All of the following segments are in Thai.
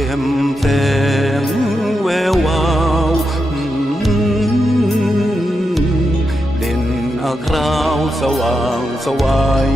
็มแต้มแวววาวเด่นอาคราวสว่างสวาย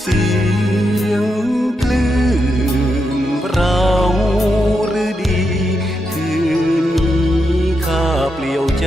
เสียงคลื่นเราหรือดี คืนนี้ข้าเปลี่ยวใจ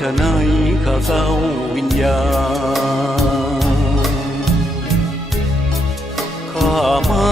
แต่ชะไหนข้าเศร้าวิญญาณข้ามา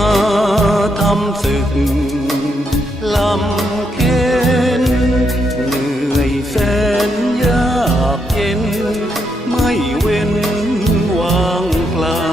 ทำศึกลำเค็นเหนื่อยแสนยากเย็น ไม่เว้นวางเปล่า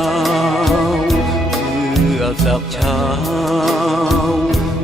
เพื่อสักเช้า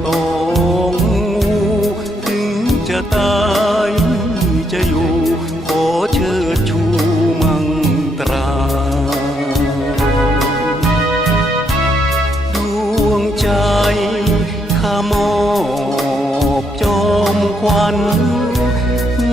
ต้องถึงจะตา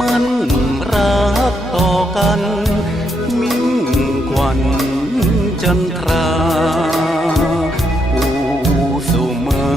มันรักต่อกัน มิ่งควันจันทราอูสุมา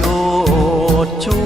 ยอดชู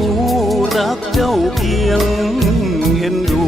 รักเจ้าเพียงเห็นดู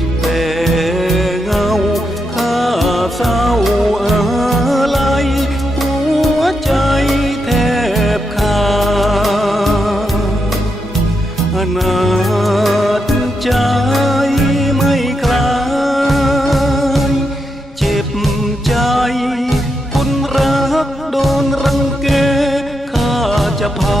เผา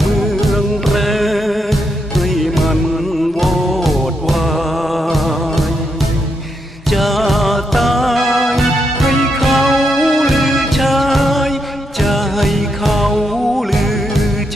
เมืองแปรให้มันวอดวายจะตายให้เขาหรือชายจะให้เขาหรือ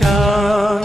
ชาย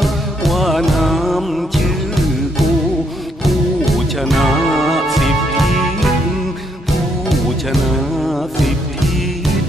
ว่าน้ำชื่อกูผู้ชนะสิบทิศผู้ชนะสิบทิศ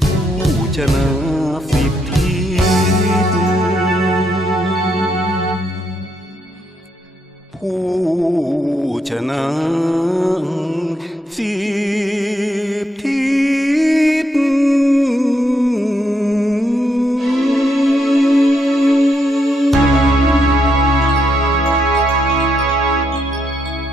ผู้ชนะ